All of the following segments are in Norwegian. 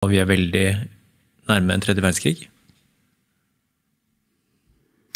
og vi er veldig nærme en tredje verdenskrig?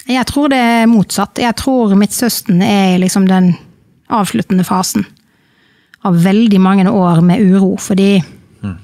Jeg tror det er motsatt. Jeg tror Midtøsten er liksom den avsluttende fasen av veldig mange år med uro. Fordi mm.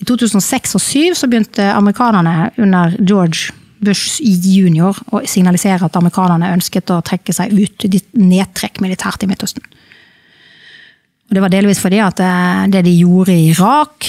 i 2006 og 2007 så begynte amerikanerne under George Bush junior å signalisere at amerikanerne ønsket å trekke seg ut. Nedtrekk militært i Midtøsten. Og det var delvis fordi at eh, det de gjorde i Irak,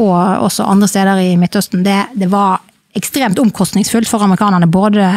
og også andre steder i Midtøsten, det, det var ekstremt omkostningsfullt for amerikanerne. Både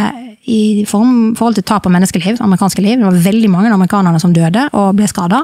i forhold til tap av menneskeliv, amerikanske liv. Det var veldig mange amerikanere som døde og ble skada.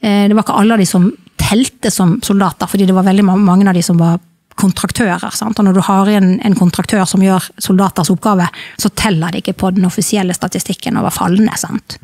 Eh, det var ikke alle av de som telte som soldater, fordi det var veldig mange av de som var kontraktører. Sant? Og når du har en, en kontraktør som gjør soldaters oppgave, så teller de ikke på den offisielle statistikken over falne. Sant?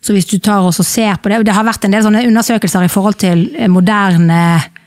Så hvis du tar og ser på det, Det har vært en del sånne undersøkelser i forhold til moderne Eh,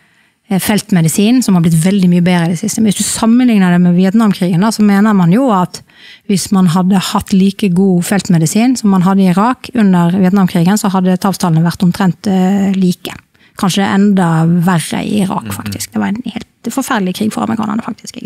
feltmedisin, som har blitt veldig mye bedre i det siste. Men hvis du sammenligner det med Vietnamkrigen, så mener man jo at hvis man hadde hatt like god feltmedisin som man hadde i Irak under Vietnamkrigen, så hadde tapstallene vært omtrent eh, like. Kanskje enda verre i Irak, mhm. faktisk. Det var en helt forferdelig krig for amerikanerne, faktisk.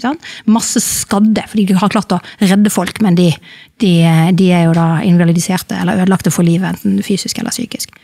Masse skadde, fordi de har klart å redde folk, men de, de, de er jo da invalidiserte eller ødelagte for livet, enten fysisk eller psykisk.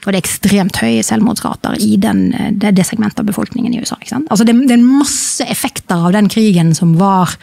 Og det er ekstremt høye selvmordsrater i den, det, det, segmentet av befolkningen i USA. Altså det, det, er masse effekter av den krigen som var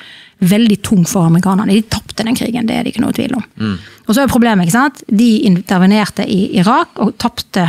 veldig tung for amerikanerne. De tapte den krigen, det er det ikke noe tvil om. Mm. Og så er problemet, ikke sant? De intervenerte i Irak og tapte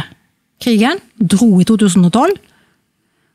krigen. Dro i 2012.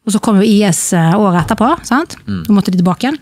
Og så kom jo IS eh, året etterpå. sant? Mm. Så måtte de tilbake igjen.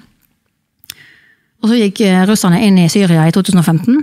Og så gikk eh, russerne inn i Syria i 2015.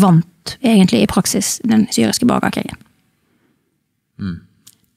Vant egentlig i praksis den syriske borgerkrigen.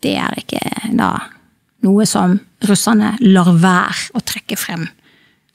Det er ikke da noe som russerne lar være å trekke frem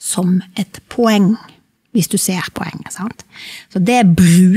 som et poeng, hvis du ser poenget. sant? Så det,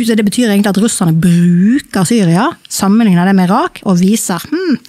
så det betyr egentlig at russerne bruker Syria, sammenligner det med Irak, og viser hm,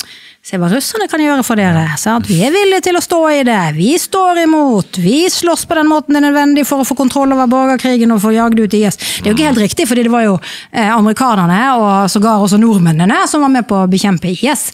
Se hva russerne kan gjøre for dere. Sant? Vi er villige til å stå i det. Vi står imot. Vi slåss på den måten det er nødvendig for å få kontroll over borgerkrigen og få jagd ut IS. Det er jo ikke helt riktig, fordi det var jo eh, amerikanerne og sågar også nordmennene som var med på å bekjempe IS.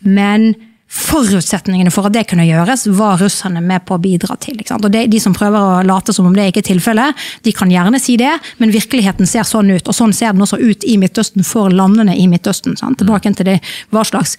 Men forutsetningene for at det kunne gjøres, var russerne med på å bidra til. Og det, De som prøver å late som om det ikke er tilfellet, de kan gjerne si det, men virkeligheten ser sånn ut. Og sånn ser den også ut i Midtøsten for landene i Midtøsten. Sant? Tilbake til det, hva slags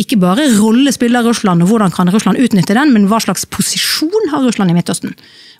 ikke bare rolle spiller Russland, og hvordan kan Russland utnytte den, men hva slags posisjon har Russland i Midtøsten?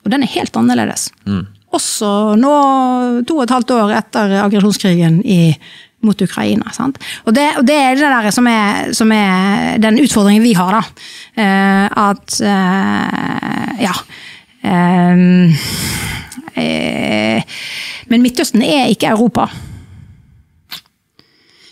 Og den er helt annerledes. Mm. Også nå, to og et halvt år etter aggresjonskrigen i, mot Ukraina. Og det, og, det, er det der som er, som er, den utfordringen vi har, da. Uh, at uh, Ja. Um, uh, men Midtøsten er ikke Europa.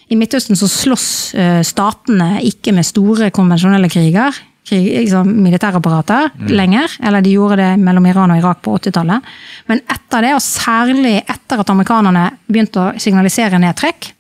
I Midtøsten så slåss eh, statene ikke med store konvensjonelle kriger, krig, liksom, militærapparater, mm. lenger. Eller de gjorde det mellom Iran og Irak på 80-tallet. Men etter det, og særlig etter at amerikanerne begynte å signalisere nedtrekk,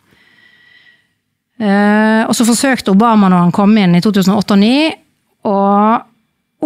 Uh, og så forsøkte Obama når han kom inn i 2008 og 2009, å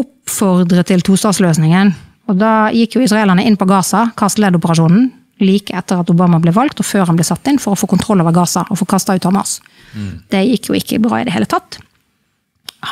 oppfordre til tostatsløsningen. Og da gikk jo israelerne inn på Gaza, kast-ledd-operasjonen like etter at Obama ble valgt, og før han ble satt inn, for å få kontroll over Gaza og få kasta ut Hamas. Mm. Det gikk jo ikke bra i det hele tatt.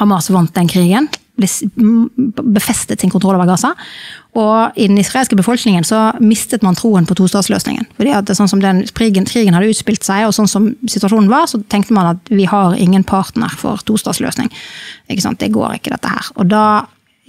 Hamas vant den krigen. Befestet sin kontroll over Gaza. Og i den israelske befolkningen så mistet man troen på tostatsløsningen. Fordi at sånn som den krigen, krigen, hadde utspilt seg, og sånn som situasjonen var, så tenkte man at vi har ingen partner for tostatsløsning. Ikke sant? Det går ikke, dette her. Og da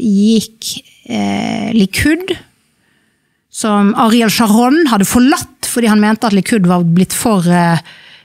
gikk eh, Likud som Ariel Sharon hadde forlatt fordi han mente at Likud var blitt for eh,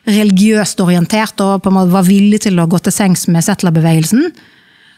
religiøst orientert og på en måte var villig til å gå til sengs med settlerbevegelsen.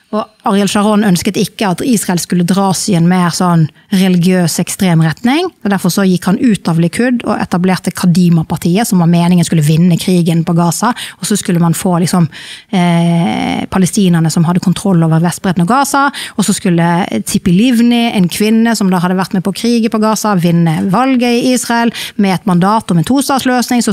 Og Ariel Sharon ønsket ikke at Israel skulle dras i en mer sånn religiøs ekstrem retning. og Derfor så gikk han ut av Likud og etablerte Kadima-partiet, som var meningen skulle vinne krigen på Gaza. Og så skulle man få liksom, eh, palestinerne som hadde kontroll over Vestbredden og Gaza. Og så skulle Tippi Livni, en kvinne som da hadde vært med på krigen på Gaza, vinne valget i Israel med et mandat om en tostatsløsning. Så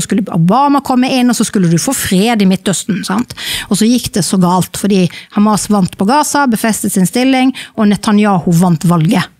skulle Obama komme inn, og så skulle du få fred i Midtøsten. Sant? Og så gikk det så galt, fordi Hamas vant på Gaza, befestet sin stilling, og Netanyahu vant valget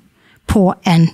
på, en,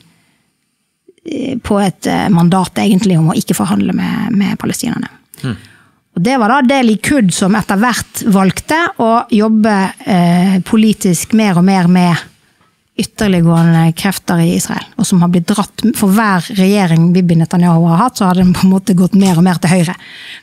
eh, på et eh, mandat egentlig om å ikke forhandle med, med palestinerne. Mm. Og Det var da Deli Kud som etter hvert valgte å jobbe eh, politisk mer og mer med ytterliggående krefter i Israel, og som har blitt dratt For hver regjering Bibi Netanyahu har hatt, så har den på en måte gått mer og mer til høyre.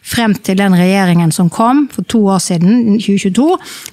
Frem til den regjeringen som kom for to år siden, 2022,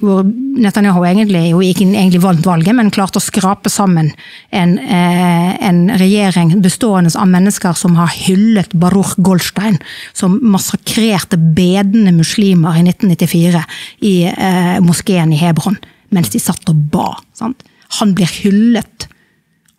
hvor Netanyahu egentlig jo ikke egentlig vant valget, men klarte å skrape sammen en, eh, en regjering bestående av mennesker som har hyllet Baruch Goldstein, som massakrerte bedende muslimer i 1994 i eh, moskeen i Hebron, mens de satt og ba. sant? Han blir hyllet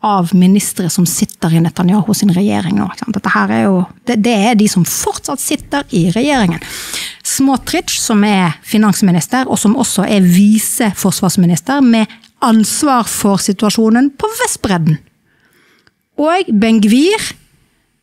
av ministre som sitter i Netanyahu sin regjering nå. Er jo, det, det, er de som fortsatt sitter i regjeringen. Smotrich, som er finansminister, og som også er viseforsvarsminister, med ansvar for situasjonen på Vestbredden. Og Ben-Gvir,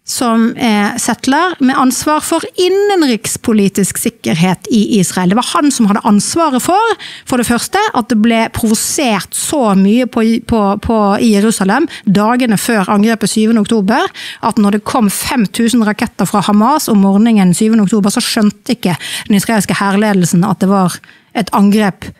som er settler, med ansvar for innenrikspolitisk sikkerhet i Israel. Det var han som hadde ansvaret for, for det første, at det ble provosert så mye på, på, på, i Jerusalem dagene før angrepet 7. oktober, at når det kom 5000 raketter fra Hamas om morgenen 7. oktober, så skjønte ikke den israelske hærledelsen at det var et angrep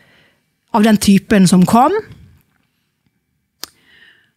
av den typen som kom.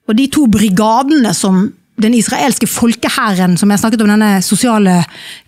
Og de to brigadene som den israelske folkehæren, som jeg snakket om denne sosiale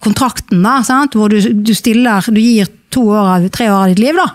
kontrakten, da, hvor du, du, stiller Du gir to år av, tre år av ditt liv, da,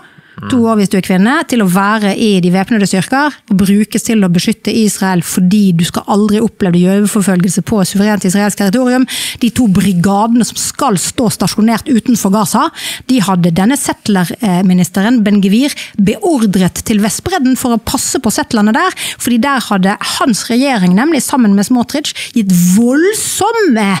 to år hvis du er kvinne, til å være i de væpnede styrker. og Brukes til å beskytte Israel fordi du skal aldri oppleve jødeforfølgelse på suverent israelsk territorium. De to brigadene som skal stå stasjonert utenfor Gaza, de hadde denne settlerministeren, Ben Gevir, beordret til Vestbredden for å passe på settlerne der. fordi der hadde hans regjering, nemlig sammen med Smotrich, gitt voldsomme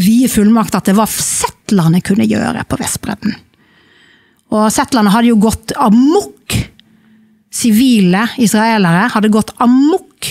vide fullmakter til hva settlerne kunne gjøre på Vestbredden. Og settlerne hadde jo gått amok. Sivile israelere hadde gått amok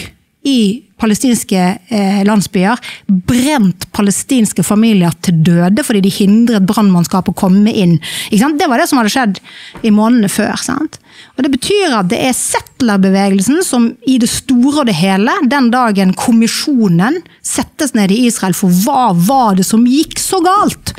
i palestinske eh, landsbyer. Brent palestinske familier til døde fordi de hindret brannmannskap å komme inn. Det var det som hadde skjedd i månedene før. Sant? Og Det betyr at det er settlerbevegelsen som i det store og det hele, den dagen kommisjonen settes ned i Israel for hva var det som gikk så galt?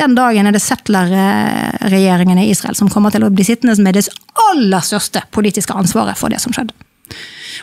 Den dagen er det settlerregjeringen i Israel som kommer til å bli sittende med det aller største politiske ansvaret for det som skjedde.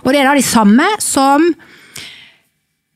Og det er da de samme som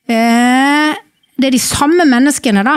eh, Det er de samme menneskene, da.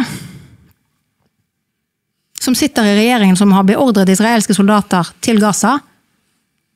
Som sitter i regjeringen som har beordret israelske soldater til Gaza,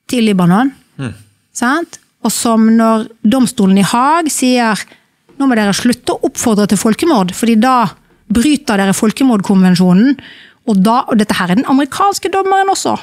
til Libanon. Mm. Og som når domstolen i Haag sier nå må dere slutte å oppfordre til folkemord, fordi da bryter dere folkemordkonvensjonen. Og, da, og dette her er den amerikanske dommeren også.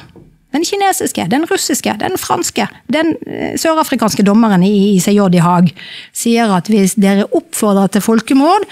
Den kinesiske, den russiske, den franske, den eh, sørafrikanske dommeren i ICJ i Haag sier at hvis dere oppfordrer til folkemord,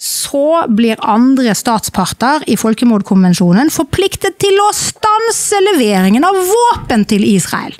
så blir andre statsparter i folkemordkonvensjonen forpliktet til å stanse leveringen av våpen til Israel.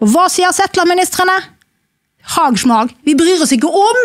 Og hva sier settlerministrene? Hagsmag, vi bryr oss ikke om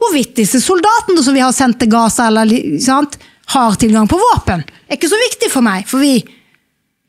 hvorvidt disse soldatene som vi har sendt til Gaza, eller, sant, har tilgang på våpen. Det er ikke så viktig for meg, for vi,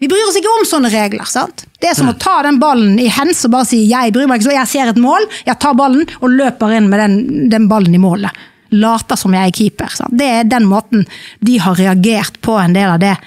vi bryr oss ikke om sånne regler. sant? Det er som å ta den ballen i hens og bare si 'jeg bryr meg ikke så, jeg ser et mål', jeg tar ballen og løper inn med den, den ballen i målet. Later som jeg er keeper. Sant? Det er den måten de har reagert på en del av det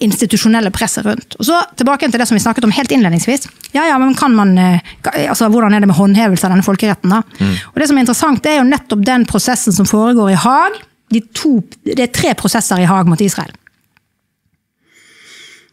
institusjonelle presset rundt. Og så Tilbake til det som vi snakket om helt innledningsvis. Ja, ja, men kan man, eh, altså Hvordan er det med håndhevelse av denne folkeretten? da? Mm. Og Det som er interessant, det er jo nettopp den prosessen som foregår i Haag. De to, det er tre prosesser i Haag mot Israel.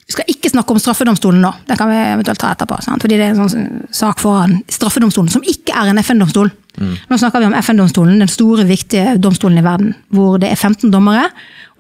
Vi skal ikke snakke om straffedomstolen nå, det kan vi eventuelt ta etterpå. Sant? Fordi det er en sånn sak foran straffedomstolen, som ikke er en FN-domstol. Mm. Nå snakker vi om FN-domstolen, den store, viktige domstolen i verden, hvor det er 15 dommere.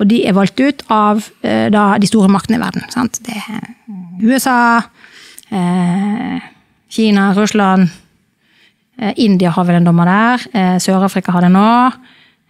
Og de er valgt ut av eh, da, de store maktene i verden. Sant? Det er USA, eh, Kina, Russland. Eh, India har vel en dommer der. Eh, Sør-Afrika har det nå.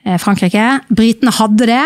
Eh, Frankrike. Britene hadde det.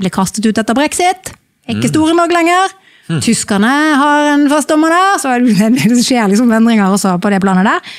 Ble kastet ut etter brexit. Ikke mm. store nok lenger. Mm. Tyskerne har en fast dommer der, så det skjer liksom endringer også på det planet der.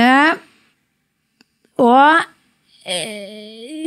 Eh, og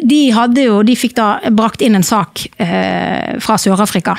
de, hadde jo, de fikk da brakt inn en sak eh, fra Sør-Afrika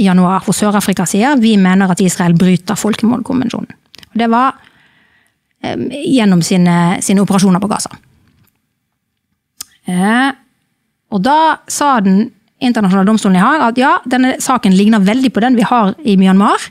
i januar, hvor Sør-Afrika sier vi mener at Israel bryter folkemordkonvensjonen. Det var eh, gjennom sine, sine, operasjoner på Gaza. Eh, og da sa den internasjonale domstolen i Haag at ja, denne saken ligner veldig på den vi har i Myanmar,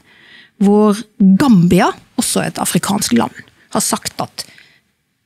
hvor Gambia, også et afrikansk land, har sagt at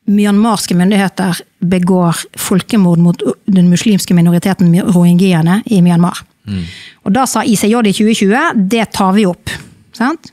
myanmarske myndigheter begår folkemord mot den muslimske minoriteten rohingyaene i Myanmar. Mm. Og Da sa ICJ i 2020 det tar vi opp. Sant?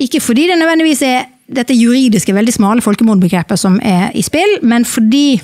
Ikke fordi det nødvendigvis er dette juridiske, veldig smale folkemordbegrepet som er i spill, men fordi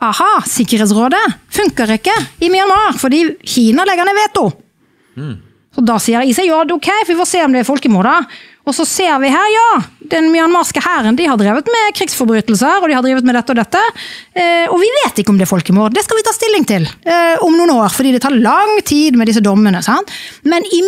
aha, Sikkerhetsrådet funker ikke i Myanmar fordi Kina legger ned veto. Mm. Så da sier ICJ ok, vi får se om det er folkemord. da. Og så ser vi her, ja, den myanmarske hæren de har drevet med krigsforbrytelser, og de har drevet med dette og dette. Eh, og vi vet ikke om det er folkemord. Det skal vi ta stilling til eh, om noen år, fordi det tar lang tid med disse dommene. Sant? Men i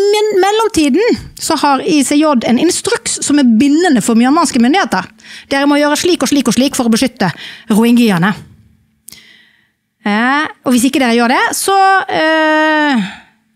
mellomtiden så har ICJ en instruks som er bindende for myanmarske myndigheter. Dere må gjøre slik og slik og slik for å beskytte rohingyaene. Eh, og hvis ikke dere gjør det, så eh,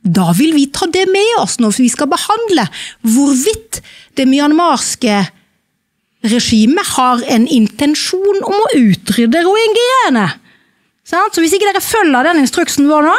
da vil vi ta det med oss når vi skal behandle hvorvidt det myanmarske regimet har en intensjon om å utrydde rohingyaene. Så hvis ikke dere følger den instruksen vår nå,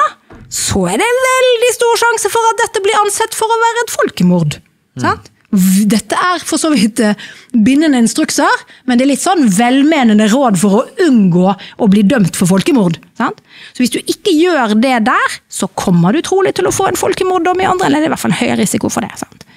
så er det en veldig stor sjanse for at dette blir ansett for å være et folkemord. Mm. Dette er for så vidt eh, bindende instrukser, men det er litt sånn velmenende råd for å unngå å bli dømt for folkemord. Sant? Så hvis du ikke gjør det der, så kommer du trolig til å få en folkemorddom i andre, eller det er i hvert fall en høy risiko for det. Sant?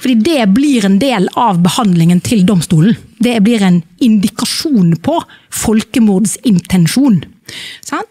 Fordi det blir en del av behandlingen til domstolen. Det blir en indikasjon på folkemordsintensjon. Sant?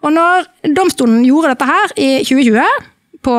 Og når domstolen gjorde dette her i 2020, på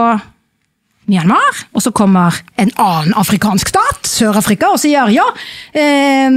Myanmar, og så kommer en annen afrikansk stat, Sør-Afrika, og sier ja, eh,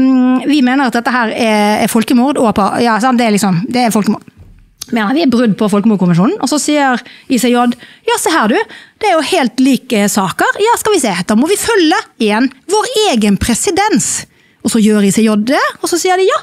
vi mener at dette her er, folkemord. Og, ja, det, er liksom, det er folkemord. Mener vi er brudd på folkemordkonvensjonen. Og så sier ICJ ja, se her du, det er jo helt like saker. Ja, skal vi se, da må vi følge igjen vår egen presedens. Og så gjør ICJ det, og så sier de ja,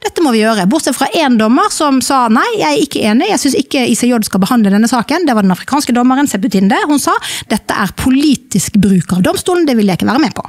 dette må vi gjøre. Bortsett fra én dommer som sa nei, jeg er ikke enig, jeg syns ikke ICJ skal behandle denne saken. Det var den afrikanske dommeren Sebutinde. Hun sa dette er politisk bruk av domstolen, det vil jeg ikke være med på.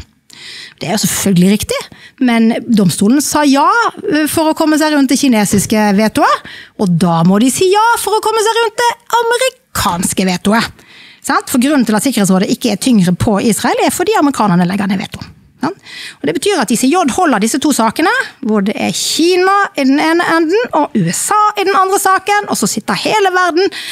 Det er jo selvfølgelig riktig, men domstolen sa ja eh, for å komme seg rundt det kinesiske vetoet. Og da må de si ja for å komme seg rundt det amerikanske vetoet. For Grunnen til at Sikkerhetsrådet ikke er tyngre på Israel, er fordi amerikanerne legger ned veto. Og Det betyr at ICJ holder disse to sakene, hvor det er Kina i den ene enden og USA i den andre saken, og så sitter hele verden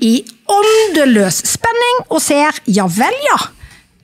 i åndeløs spenning og ser ja vel, ja.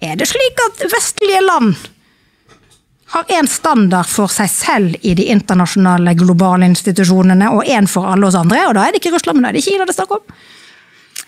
Er det slik at vestlige land har én standard for seg selv i de internasjonale globale institusjonene, og én for alle oss andre, og da er det ikke Russland, men da er det Kina det er snakk om?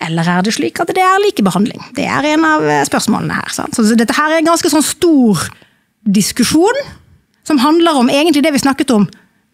Eller er det slik at det er likebehandling? Det er en av spørsmålene her. Sant? Så dette her er en ganske sånn stor diskusjon som handler om egentlig det vi snakket om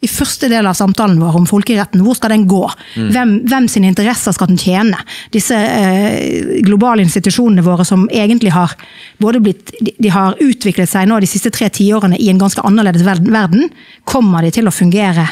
i første del av samtalen vår om folkeretten. Hvor skal den gå? Mm. Hvem, hvem, sine interesser skal den tjene? Disse eh, globale institusjonene våre som egentlig har både blitt de, de har utviklet seg nå de siste tre tiårene i en ganske annerledes verden. Kommer de til å fungere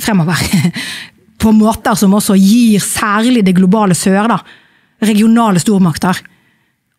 fremover? På måter som også gir særlig det globale sør, da, regionale stormakter,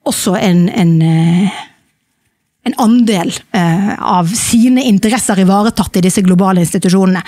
også en, en eh, en andel eh, av sine interesser ivaretatt i disse globale institusjonene.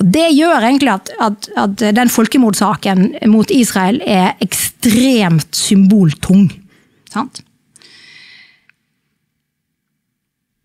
Og det gjør egentlig at, at, at den folkemordsaken mot Israel er ekstremt symboltung. Sant?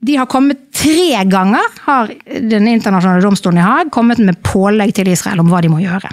De har kommet tre ganger, har Den internasjonale domstolen i Haag kommet med pålegg til Israel om hva de må gjøre.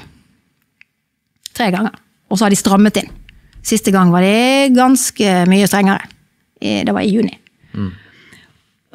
Tre ganger. Og så har de strammet inn. Siste gang var det ganske mye strengere. Det var i juni. Mm.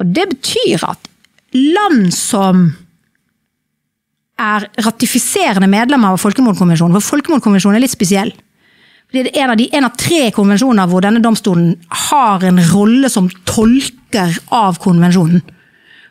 Og det betyr at land som er ratifiserende medlemmer av Folkemordkonvensjonen, for Folkemordkonvensjonen er litt spesiell. Det er en av, de, en av tre konvensjoner hvor denne domstolen har en rolle som tolker av konvensjonen.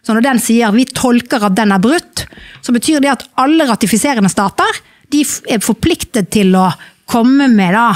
Så når den sier vi tolker at den er brutt, så betyr det at alle ratifiserende stater de er forpliktet til å komme med da,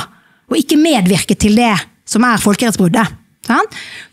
og ikke medvirke til det som er folkerettsbruddet.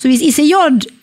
Så hvis ICJ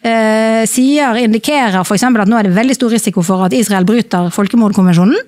eh, sier, indikerer f.eks. at nå er det veldig stor risiko for at Israel bryter folkemordkonvensjonen,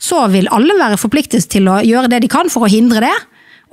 så vil alle være forpliktet til å gjøre det de kan for å hindre det.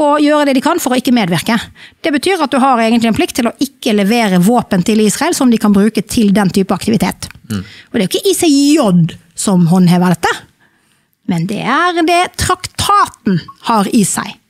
Og gjøre det de kan for å ikke medvirke. Det betyr at du har egentlig en plikt til å ikke levere våpen til Israel som de kan bruke til den type aktivitet. Mm. Og det er jo ikke ICJ som håndhever dette. Men det er det traktaten har i seg.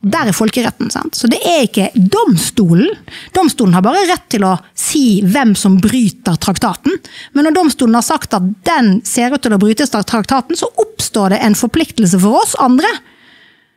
Der er folkeretten. sant? Så det er ikke domstolen. Domstolen har bare rett til å si hvem som bryter traktaten. Men når domstolen har sagt at den ser ut til å brytes av traktaten, så oppstår det en forpliktelse for oss andre.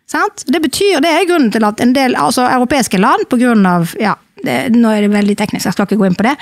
Sant? Det betyr, det er grunnen til at en del altså europeiske land, på grunn av ja, det, Nå er det veldig teknisk, jeg skal ikke gå inn på det.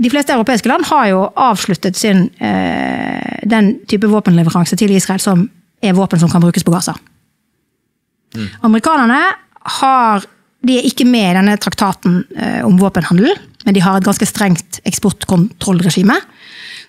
De fleste europeiske land har jo avsluttet sin, eh, den type våpenleveranse til Israel som er våpen som kan brukes på Gaza. Mm. Amerikanerne har, de er ikke med i denne traktaten eh, om våpenhandel, men de har et ganske strengt eksportkontrollregime.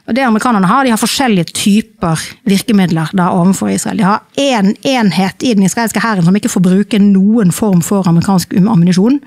Og det amerikanerne har, de har forskjellige typer virkemidler da overfor Israel. De har én en enhet i den israelske hæren som ikke får bruke noen form for amerikansk ammunisjon.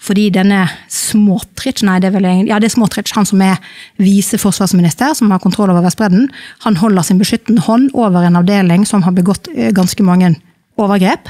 Fordi denne Smotrich, nei det er vel egentlig, ja, det er Smotrich, han som er viseforsvarsminister, som har kontroll over Vestbredden, han holder sin beskyttende hånd over en avdeling som har begått eh, ganske mange overgrep.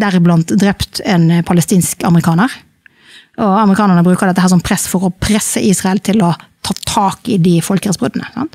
Deriblant drept en palestinsk amerikaner. Og amerikanerne bruker dette her som press for å presse Israel til å ta tak i de folkerettsbruddene.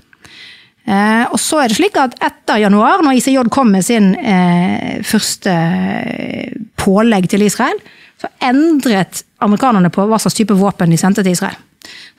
Eh, og så er det slik at etter januar, når ICJ kom med sin eh, første eh, pålegg til Israel, så endret amerikanerne på hva slags type våpen de sendte til Israel.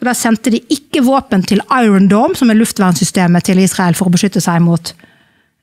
Og da sendte de ikke våpen til Iron Dome, som er luftvernsystemet til Israel for å beskytte seg mot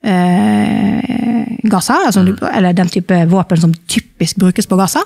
eh, Gaza, altså, eller den type våpen som typisk brukes på Gaza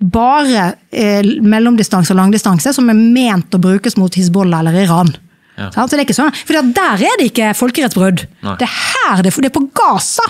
bare eh, mellomdistanse og langdistanse som er ment å brukes mot Hizbollah eller Iran. Ja. Så det er ikke sånn, for Der er det ikke folkerettsbrudd. Det er her det, det er på Gaza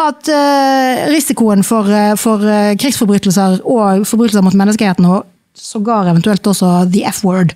at eh, risikoen for, uh, for uh, krigsforbrytelser og forbrytelser mot menneskeheten, og sågar eventuelt også the F-word,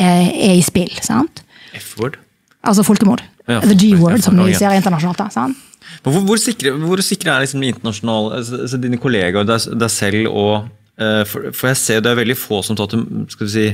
er i spill. sant? F-word? Altså folkemord. Ja, the G-word, som vi sier internasjonalt. da, sant? Hvor, hvor, sikre, hvor, sikre, er liksom internasjonale altså, altså dine kollegaer, deg, deg selv og uh, for, for, jeg ser det er veldig få som tar til skal vi si,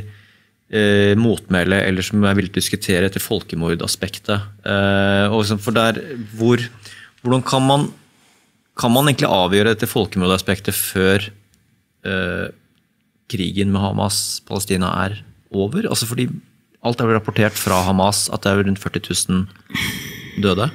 uh, motmæle eller som er villig til å diskutere etter folkemordaspektet. Uh, for der, hvor, hvordan kan man, kan man egentlig avgjøre dette folkemordaspektet før krigen med Hamas-Palestina er over? Altså fordi Alt er vel rapportert fra Hamas at det er rundt 40 000 døde.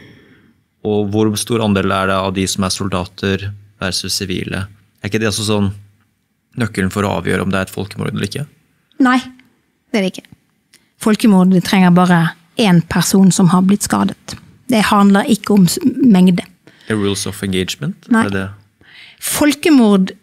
Og hvor stor andel er det av de som er soldater versus sivile? Er ikke det altså sånn nøkkelen for å avgjøre om det er et folkemord eller ikke? Nei, det er det ikke. Folkemord trenger bare én person som har blitt skadet. Det handler ikke om mengde. The rules of engagement? Nei. Folkemord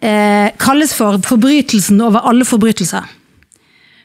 eh, kalles for forbrytelsen over alle forbrytelser.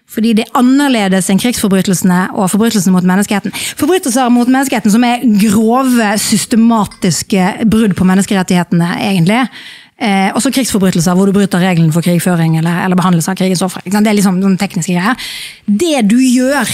Fordi det er annerledes enn krigsforbrytelsene og forbrytelsene mot menneskeheten. Forbrytelser mot menneskeheten som er grove, systematiske brudd på menneskerettighetene, egentlig. Eh, også krigsforbrytelser hvor du bryter reglene for krigføring eller, eller behandlelse av krigens ofre. Det er liksom sånn tekniske greier. Det du gjør,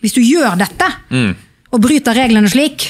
hvis du gjør dette, mm. og bryter reglene slik,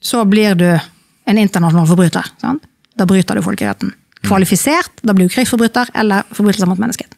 så blir du en internasjonal forbryter. Sant? Da bryter du folkeretten kvalifisert, da blir du krigsforbryter eller forbrytelser mot menneskeheten.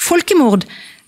Folkemord,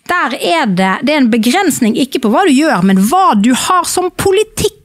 der er det, det er en begrensning ikke på hva du gjør, men hva du har som politikk.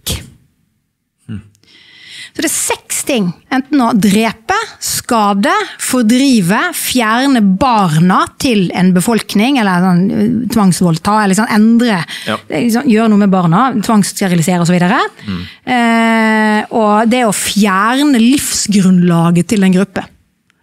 Så det er seks ting. Enten å drepe, skade, fordrive, fjerne barna til en befolkning, eller sånn, eh, tvangsvoldta, eller sånn, endre ja. liksom, Gjøre noe med barna, tvangssterilisere osv. Mm. Eh, og det å fjerne livsgrunnlaget til en gruppe.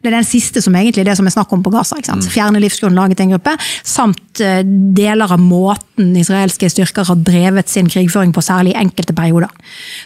Det er den siste som egentlig er det som er snakk om på Gaza. Mm. Fjerne livsgrunnlaget til en gruppe, samt eh, deler av måten israelske styrker har drevet sin krigføring på, særlig i enkelte perioder.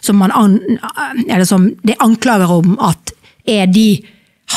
Som man an, eller som det anklager om at er de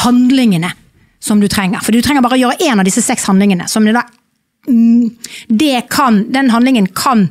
handlingene som du trenger. For du trenger bare å gjøre én av disse seks handlingene. som det da, mm, det kan, Den handlingen kan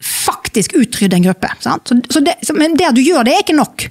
faktisk utrydde en gruppe. Så, så det, men det at du gjør det, er ikke nok.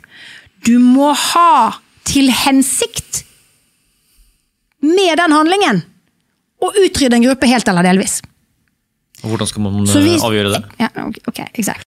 Du må ha til hensikt med den handlingen å utrydde en gruppe helt eller delvis. Og Hvordan skal man vi, eh, avgjøre det? Ja, ok, exakt.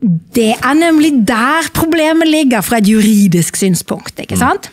Det er nemlig der problemet ligger fra et juridisk synspunkt, ikke mm. sant?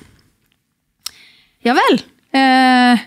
Ja vel. Eh,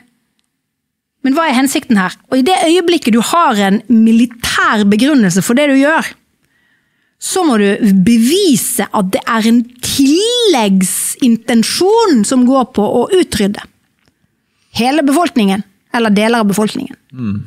men hva er hensikten her? Og I det øyeblikket du har en militær begrunnelse for det du gjør, så må du bevise at det er en tilleggsintensjon som går på å utrydde hele befolkningen, eller deler av befolkningen. Mm.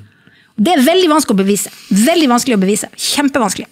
Det er veldig vanskelig å bevise. Veldig vanskelig å bevise. Kjempevanskelig.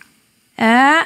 Eh,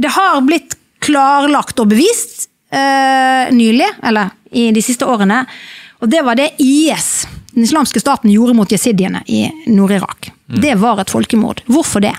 det har blitt klarlagt og bevist eh, nylig, eller i de siste årene, og det var det IS, den islamske staten, gjorde mot jesidiene i Nord-Irak. Mm. Det var et folkemord. Hvorfor det?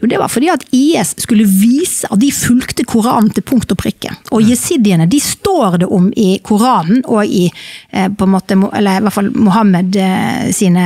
Jo, det var fordi at IS skulle vise at de fulgte Koranen til punkt og prikke. Og jesidiene de står det om i Koranen og i eh, på en måte, eller i hvert fall Mohammed eh, sine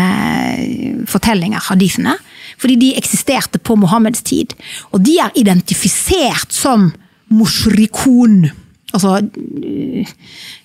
fortellinger, hadithene. Fordi de eksisterte på Mohammeds tid. Og de er identifisert som mushrikun. Altså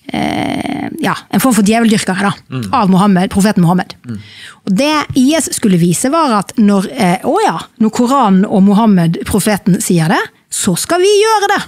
eh, ja, en form for djeveldyrkere da, mm. av Mohammed, profeten Mohammed. Mm. Og Det IS skulle vise, var at når, eh, å ja, når Koranen og Mohammed, profeten, sier det, så skal vi gjøre det.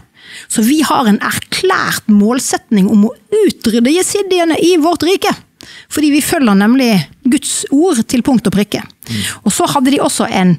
Så vi har en erklært målsetning om å utrydde jesidiene i vårt rike. Fordi vi følger nemlig Guds ord til punkt og prikke. Mm. Og så hadde de også en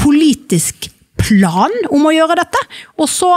politisk plan om å gjøre dette. Og så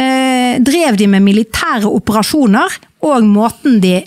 eh, drev de med militære operasjoner og måten de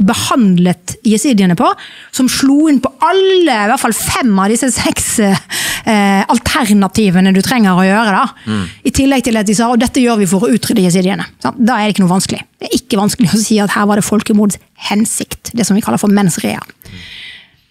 behandlet jesidiene på, som slo inn på alle, i hvert fall fem av disse seks eh, alternativene du trenger å gjøre. da. Mm. I tillegg til at de sa og dette gjør vi for å utrydde jesidiene. Da er det ikke noe vanskelig. Det er ikke vanskelig å si at her var det folkemords hensikt, det som vi kaller for mens rea. Mm.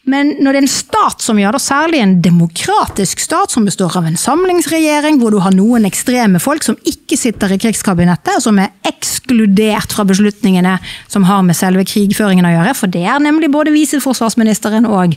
Men når det er en stat som gjør det, særlig en demokratisk stat som består av en samlingsregjering, hvor du har noen ekstreme folk som ikke sitter i krigskabinettet, og som er ekskludert fra beslutningene som har med selve krigføringen å gjøre, for det er nemlig både viseforsvarsministeren og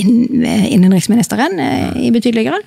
innenriksministeren eh, i betydelig grad,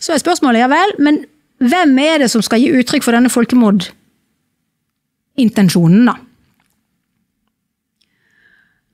så er spørsmålet ja vel, men hvem er det som skal gi uttrykk for denne folkemordintensjonen, da?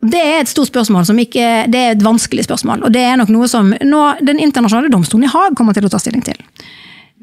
Det er et stort spørsmål, ikke, det er et vanskelig spørsmål. Og det er nok noe som nå, den internasjonale domstolen i Haag kommer til å ta stilling til.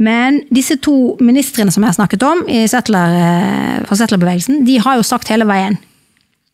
Men disse to ministrene som jeg har snakket om i settler, eh, fra settlerbevegelsen, de har jo sagt hele veien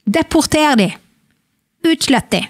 Deporter de! Utslett de!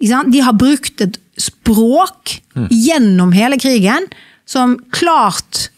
De har brukt et språk mm. gjennom hele krigen som klart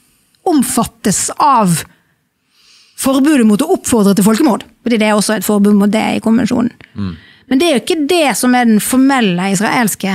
omfattes av forbudet mot å oppfordre til folkemord. Fordi det er også et forbud mot det i konvensjonen. Mm. Men det er jo ikke det som er den formelle israelske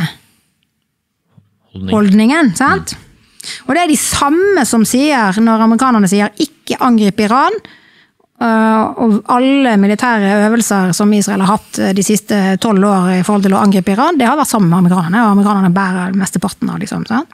Holdning. holdningen. sant? Mm. Og det er de samme som sier, når amerikanerne sier 'ikke angrip Iran', øh, og alle militære øvelser som Israel har hatt øh, de siste tolv år i forhold til å angripe Iran, det har vært sammen med amerikanerne, og amerikanerne bærer mesteparten av liksom. sant?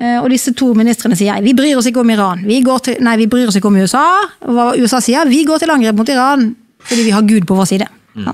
Eh, og disse to ministrene sier vi bryr oss ikke om Iran. Vi, går til, nei, vi bryr oss ikke om USA. Hva USA sier, vi går til angrep mot Iran fordi vi har Gud på vår side. Mm.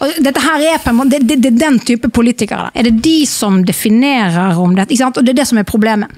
Dette her er på en måte, det, det, det, den type politikere. Er det de som definerer om dette? Og det er det som er problemet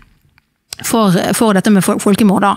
for, for dette med folkemord. Da.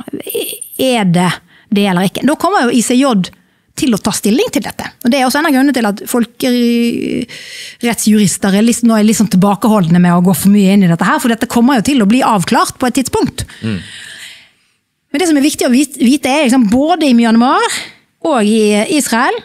Er det det eller ikke? Da kommer jo ICJ til å ta stilling til dette. Og Det er også en av grunnene til at folkerettsjurister er litt, nå er sånn tilbakeholdne med å gå for mye inn i dette, her, for dette kommer jo til å bli avklart på et tidspunkt. Mm. Men det som er viktig å vite, er liksom, både i Myanmar og i Israel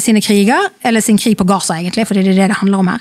sine kriger, eller sin krig på Gaza, egentlig, fordi det er det det handler om her,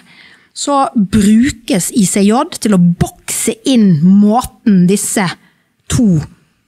så brukes ICJ til å bokse inn måten disse to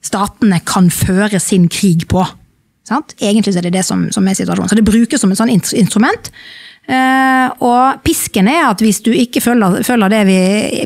statene kan føre sin krig på. Sant? Egentlig er det det som, som, er situasjonen. Så det brukes som et sånn instrument. Uh, og pisken er at hvis du ikke følger, følger, det vi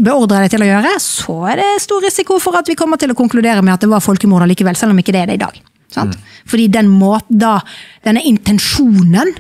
beordrer deg til å gjøre, så er det stor risiko for at vi kommer til å konkludere med at det var folkemord likevel, selv om ikke det er det i dag. Mm. Fordi den måten, da, denne intensjonen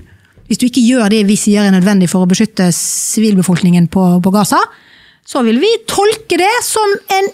Hvis du ikke gjør det vi sier er nødvendig for å beskytte sivilbefolkningen på, på Gaza, så vil vi tolke det som en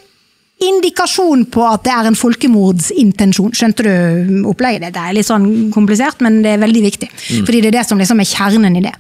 indikasjon på at det er en folkemordsintensjon. Skjønte du opplegget? Det er litt sånn komplisert, men det er veldig viktig. Mm. Fordi det er det som liksom er kjernen i det.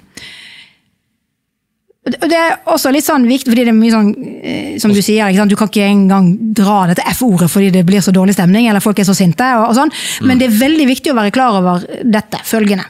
Og Det er også litt sånn viktig, fordi det er mye sånn, eh, som du sier, du kan ikke engang dra dette F-ordet fordi det blir så dårlig stemning, eller folk er så sinte. og, og sånn. Men mm. det er veldig viktig å være klar over dette, følgende.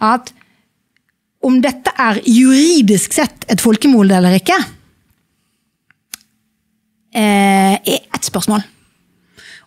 At om dette er juridisk sett et folkemord eller ikke, Eh, er ett spørsmål.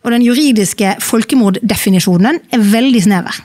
Og den juridiske folkemorddefinisjonen er veldig snever.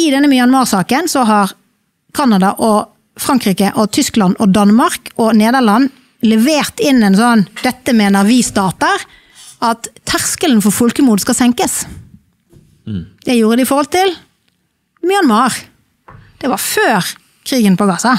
I denne Myanmar-saken så har Canada og Frankrike og Tyskland og Danmark og Nederland levert inn en sånn 'dette mener vi stater', at terskelen for folkemord skal senkes. Mm. Det gjorde de i forhold til Myanmar. Det var før krigen på Gaza.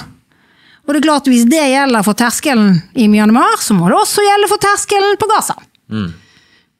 Og det er klart, hvis det gjelder for terskelen i Myanmar, så må det også gjelde for terskelen på Gaza.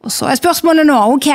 Og så er spørsmålet nå, ok,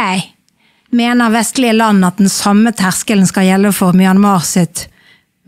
mener vestlige land at den samme terskelen skal gjelde for Myanmar sitt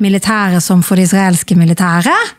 militære som for det israelske militæret?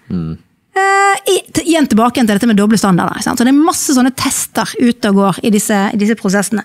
Eh, i- igjen tilbake til dette med doble standarder. Sant? Så det er masse sånne tester ute og går i disse, i disse prosessene.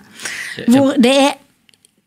Hvor det er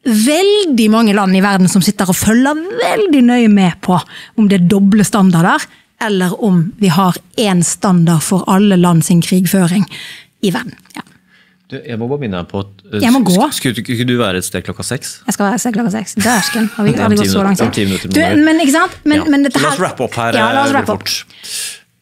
veldig mange land i verden som sitter og følger veldig nøye med på om det er doble standarder, eller om vi har én standard for alle land sin krigføring i verden. Ja. Jeg må bare minne deg på at eh, Jeg må gå. sk- Skulle ikke du være et sted klokka seks? Jeg skal være et sted klokka seks. Dæsken. Har vi har vi gått så lang tid? Du, men ikke sant? Men, Ja. men dette her La oss rappe opp her. Ja, la oss eh, rappe opp.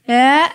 Eh,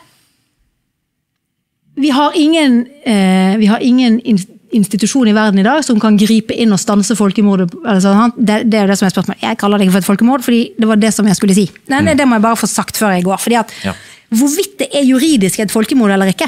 vi har ingen, eh, vi har ingen in- institusjon i verden i dag som kan gripe inn og stanse folkemordet. eller sånn, det, det er jo det som er spørsmålet. Jeg kaller det ikke for et folkemord, fordi det var det som jeg skulle si. Nei, det, det må jeg bare få sagt før jeg går. fordi at Ja. Hvorvidt det er juridisk et folkemord eller ikke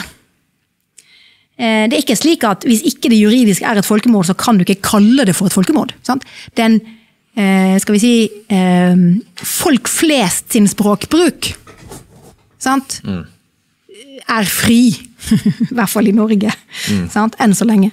Det er ikke slik at hvis ikke det juridisk er et folkemord, så kan du ikke kalle det for et folkemord. Sant? Den, eh, skal vi si, eh, folk flest sin språkbruk sant? er fri. I hvert fall i Norge. Sant? Enn så lenge.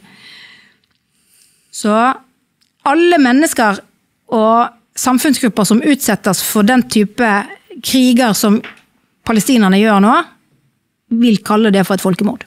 Så alle mennesker og samfunnsgrupper som utsettes for den type kriger som palestinerne gjør nå, vil kalle det for et folkemord.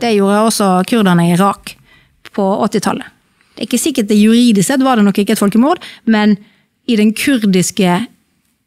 Det gjorde også kurderne i Irak på 80-tallet. Det er ikke sikkert det juridisk sett var det nok ikke et folkemord, men i den kurdiske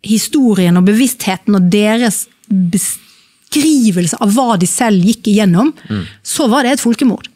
historien og bevisstheten og deres beskrivelse av hva de selv gikk igjennom, så var det et folkemord.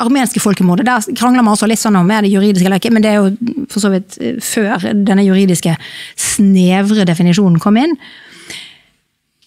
Armenske folkemordet. Der krangler man også litt sånn om er det juridisk eller ikke, men det er jo for så vidt eh, før denne juridiske snevre definisjonen kom inn.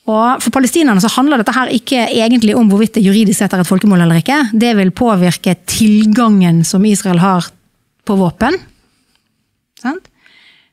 Og For palestinerne så handler dette her ikke egentlig om hvorvidt det juridisk sett er et folkemål eller ikke. Det vil påvirke tilgangen som Israel har på våpen.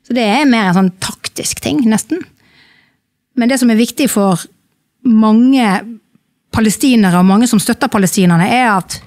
Så det er mer en sånn taktisk ting, nesten. Men det som er viktig for mange palestinere, og mange som støtter palestinerne, er at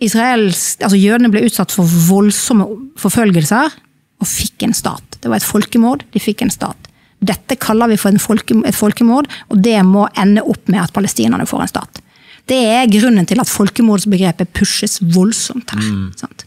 Israels, altså jødene ble utsatt for voldsomme forfølgelser og fikk en stat. Det var et folkemord, de fikk en stat. Dette kaller vi for en folke, et folkemord, og det må ende opp med at palestinerne får en stat. Det er grunnen til at folkemordsbegrepet pushes voldsomt her. Sant?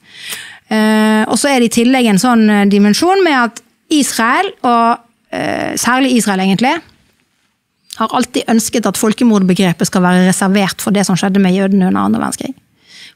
Eh, og så er det i tillegg en sånn eh, dimensjon med at Israel, og eh, særlig Israel egentlig, har alltid ønsket at folkemordbegrepet skal være reservert for det som skjedde med jødene under andre verdenskrig.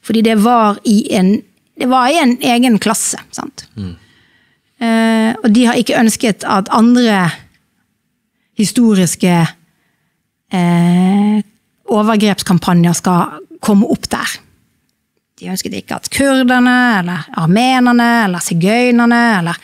Fordi det var i en, det var i en egen klasse. sant? Eh, og de har ikke ønsket at andre historiske eh, overgrepskampanjer skal komme opp der. De ønsket ikke at kurderne, eller armenerne, eller sigøynerne, eller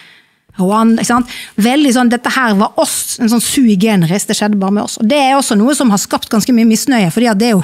Rwanda ikke sant? Veldig sånn, Dette her var oss, en sånn sui generis. Det skjedde bare med oss. Og Det er også noe som har skapt ganske mye misnøye, fordi at det jo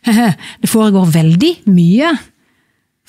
Det foregår veldig mye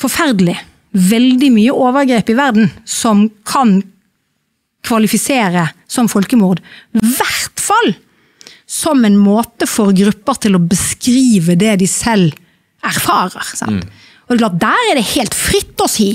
forferdelig. Veldig mye overgrep i verden som kan kvalifisere som folkemord. I hvert fall som en måte for grupper til å beskrive det de selv erfarer. Sant? Og det er klart, Der er det helt fritt å si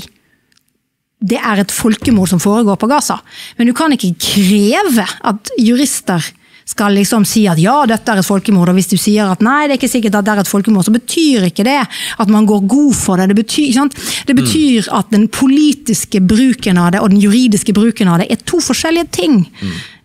det er et folkemord som foregår på Gaza. Men du kan ikke kreve at jurister skal liksom si at ja, dette er et folkemord, og hvis du sier at nei, det er ikke sikkert at det er et folkemord, så betyr ikke det at man går god for det. Det betyr, sant? Det betyr at den politiske bruken av det og den juridiske bruken av det er to forskjellige ting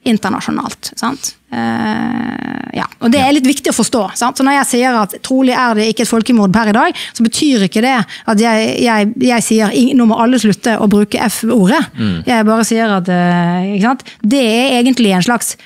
internasjonalt. sant? Uh, ja, og Det er litt viktig å forstå. sant? Så Når jeg sier at trolig er det ikke et folkemord per i dag, så betyr ikke det at jeg, jeg, jeg sier "Ing- nå må alle slutte å bruke F-ordet. Jeg bare sier at uh, ikke sant? Det er egentlig en slags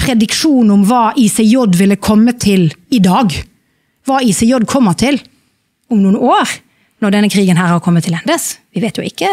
prediksjon om hva ICJ ville komme til i dag. Hva ICJ kommer til om noen år, når denne krigen her har kommet til endes. Vi vet jo ikke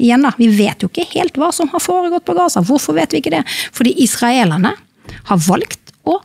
igjen da, vi vet jo ikke helt hva som har foregått på Gaza. Hvorfor vet vi ikke det? Fordi israelerne har valgt å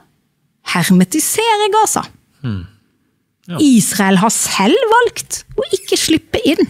hermetisere Gaza. Israel har selv valgt å ikke slippe inn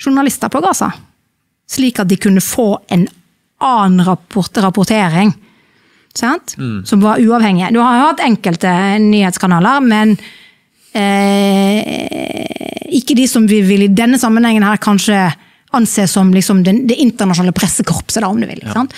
journalister på Gaza. Slik at de kunne få en annen rapport, rapportering. Sant? Som var uavhengig. Du har jo hatt enkelte nyhetskanaler, men eh, ikke de som vi vil i denne sammenhengen her kanskje anse som liksom det, det internasjonale pressekorpset, da, om du vil. Sant?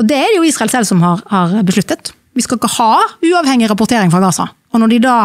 Og det er det jo Israel selv som har, har besluttet. Vi skal ikke ha uavhengig rapportering fra Gaza. Og når de da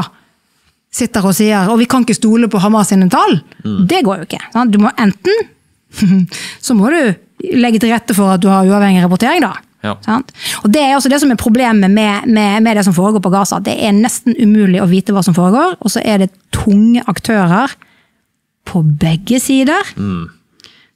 sitter og sier og vi kan ikke stole på Hamas sine tall, det går jo ikke. Sant? Du må enten så må du legge til rette for at du har uavhengig rapportering, da. Ja. Og Det er også det som er problemet med, med, med det som foregår på Gaza. Det er nesten umulig å vite hva som foregår, og så er det tunge aktører på begge sider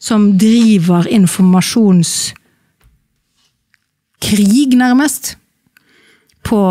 som driver informasjonskrig, nærmest, på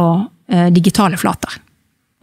eh, digitale flater.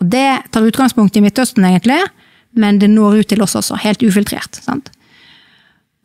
Og Det tar utgangspunkt i Midtøsten, egentlig, men det når ut til oss også, helt ufiltrert. sant?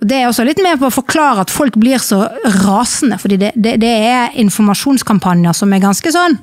Det er også litt med på å forklare at folk blir så rasende, fordi det, det, det er informasjonskampanjer som er ganske sånn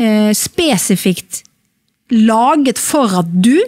eh, spesifikt laget for at du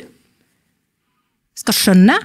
skal skjønne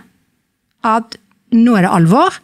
at nå er det alvor.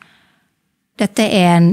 Dette er en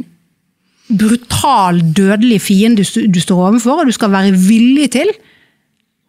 brutal, dødelig fiende du, du står overfor, og du skal være villig til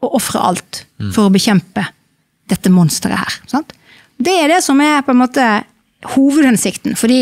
å ofre alt for å bekjempe dette monsteret her. Sant? Det er det som er på en måte hovedhensikten. Fordi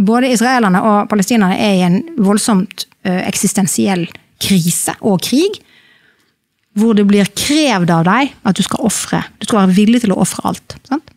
både israelerne og palestinerne er i en voldsomt eh, eksistensiell krise og krig. Hvor det blir krevd av deg at du skal ofre. Du skal være villig til å ofre alt. Sant?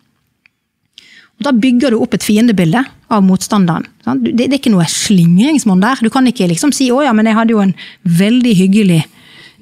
Og Da bygger du opp et fiendebilde av motstanderen. Sant? Det, er ikke noe slingringsmonn der. Du kan ikke liksom si 'å ja, men jeg hadde jo en veldig hyggelig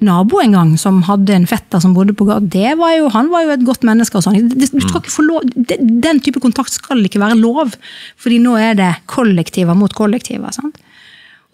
nabo en gang som hadde en fetter som bodde på gata. Det var jo, han var jo et godt menneske. og sånn. Du skal ikke få lov, Den type kontakt skal ikke være lov, fordi nå er det kollektiver mot kollektiver. Sant?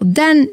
Og den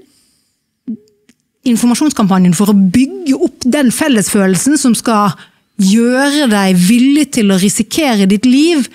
informasjonskampanjen for å bygge opp den fellesfølelsen som skal gjøre deg villig til å risikere ditt liv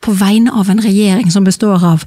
på vegne av en regjering som består av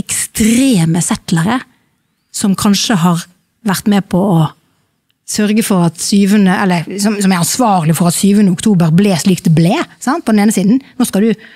ekstreme settlere, som kanskje har vært med på å sørge for at syvende, eller som, som er ansvarlig for at 7. oktober ble slik det ble, sant? på den ene siden. Nå skal du?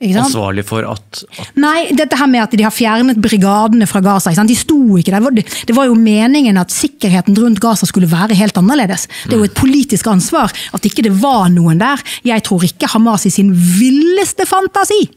Ansvarlig for at, at Nei, dette her med at de har fjernet brigadene fra Gaza. De sto ikke der. Det var- Det var jo meningen at sikkerheten rundt Gaza skulle være helt annerledes. Det er jo et politisk ansvar at ikke det var noen der. Jeg tror ikke Hamas i sin villeste fantasi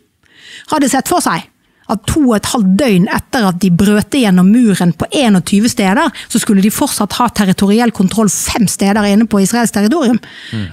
hadde sett for seg at to og et halvt døgn etter at de brøt gjennom muren på 21 steder, så skulle de fortsatt ha territoriell kontroll fem steder inne på israelsk territorium.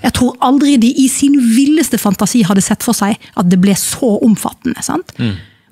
Jeg tror aldri de i sin villeste fantasi hadde sett for seg at det ble så omfattende. sant?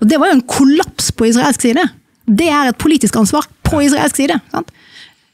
Og Det var jo en kollaps på israelsk side. Det er et politisk ansvar på israelsk side. sant?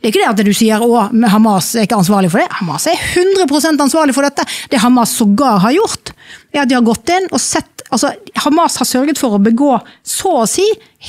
Det er ikke det at du sier at Hamas er ikke ansvarlig for det. Hamas er 100% ansvarlig for dette. Det Hamas sågar har gjort, er at de har gått inn og sett altså Hamas har sørget for å begå så å si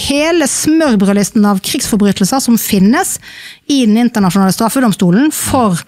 hele smørbrødlisten av krigsforbrytelser som finnes i Den internasjonale straffedomstolen for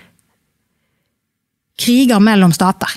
kriger mellom stater.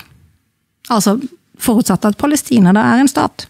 Altså forutsatt at Palestina da er en stat.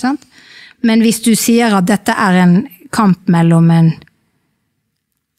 Sant? Men hvis du sier at dette er en kamp mellom en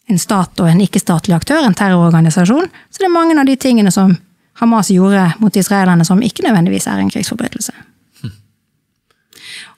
en stat og en ikke-statlig aktør, en terrororganisasjon, så det er mange av de tingene som Hamas gjorde mot israelerne som ikke nødvendigvis er en krigsforbrytelse.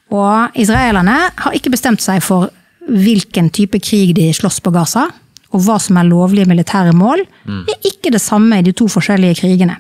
Og israelerne har ikke bestemt seg for hvilken type krig de slåss på Gaza, og hva som er lovlige militære mål. Det er ikke det samme i de to forskjellige krigene.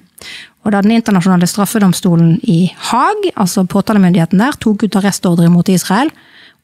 Og da Den internasjonale straffedomstolen i Haag, altså påtalemyndigheten der, tok ut arrestordre mot Israel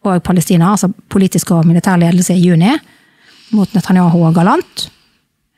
og Palestina, altså politisk og militær ledelse i juni, mot Netanyahu og Galant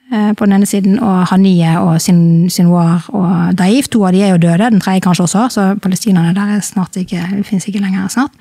på den ene siden, og Haniye og Sin Sinwar og Daif. To av de er jo døde, den tredje kanskje også, så palestinerne der er snart ikke, finnes ikke lenger snart.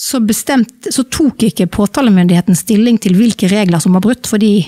Så, bestemt, så tok ikke påtalemyndigheten stilling til hvilke regler som var brutt, fordi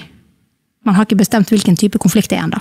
man har ikke bestemt hvilken type konflikt det er ennå.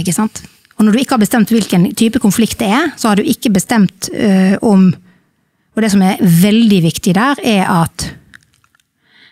Ikke sant? Og når du ikke har bestemt hvilken type konflikt det er, så har du ikke bestemt øh, om Og det som er veldig viktig der, er at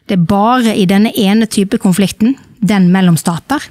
det er bare i denne ene type konflikten, den mellom stater,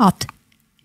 at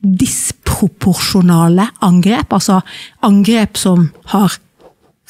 disproporsjonale angrep, altså angrep som har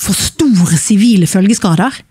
for store sivile følgeskader,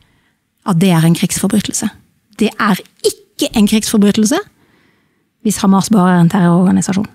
at det er en krigsforbrytelse. Det er ikke en krigsforbrytelse hvis Hamas bare er en terrororganisasjon.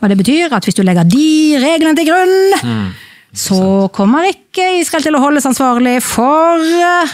Og det betyr at hvis du legger de reglene til grunn, så kommer ikke Israel til å holdes ansvarlig for eh,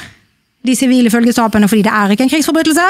de sivile følgestapene, fordi det er ikke en krigsforbrytelse.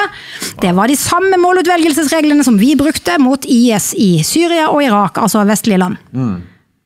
Det var de samme målutvelgelsesreglene som vi brukte mot IS i Syria og Irak, altså vestlige land.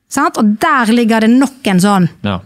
Sant? Og der ligger det nok en sånn Ja.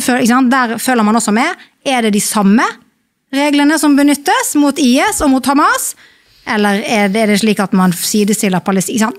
føl? Der følger man også med. Er det de samme reglene som benyttes mot IS og mot Hamas? Eller er det, slik at man sidestiller Palestina?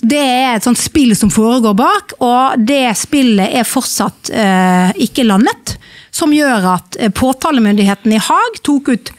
Det er et sånt spill som foregår bak, og det spillet er fortsatt uh, ikke landet. Som gjør at eh, påtalemyndigheten i Haag tok ut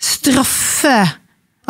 straffe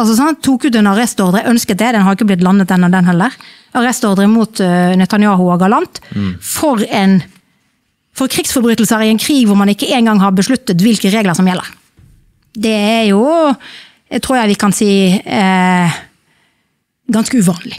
altså sånn, Tok ut en arrestordre, ønsket det, den har ikke blitt landet ennå, den heller. Arrestordre mot uh, Netanyahu og Galant. Mm. For, en, for krigsforbrytelser i en krig hvor man ikke engang har besluttet hvilke regler som gjelder. Det er jo tror jeg vi kan si eh, ganske uvanlig.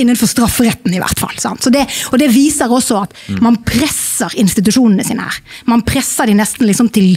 Innenfor strafferetten, i hvert fall. Det, og det viser også at mm. man presser institusjonene sine her. Man presser de nesten liksom til,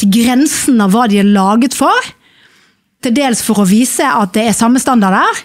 til grensen av hva de er laget for. Til dels for å vise at det er samme standarder,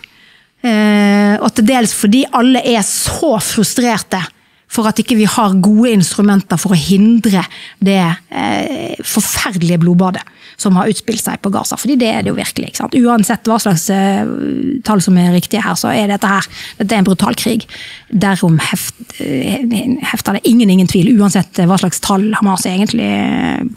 eh, og til dels fordi alle er så frustrerte for at ikke vi har gode instrumenter for å hindre det eh, forferdelige blodbadet som har utspilt seg på Gaza. Fordi det er det jo virkelig. ikke sant? Uansett hva slags uh, tall som er riktige her, så er dette her dette er en brutal krig. Derom heft, uh, hefter det ingen ingen tvil, uansett hva slags tall Hamas egentlig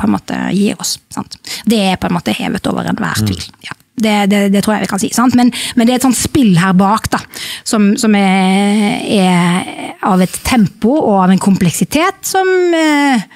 på en måte gir oss. Sant? Det er på en måte hevet over enhver tvil. Mm. ja. Det, det, det, tror jeg vi kan si. Men, men, det er et sånt spill her bak da, som, som er, er, av et tempo og av en kompleksitet som eh,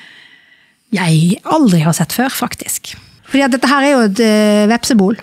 jeg aldri har sett før, faktisk. Fordi at dette her er jo et uh, vepsebol.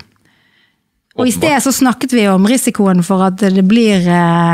Og i sted så snakket vi om risikoen for at det blir uh,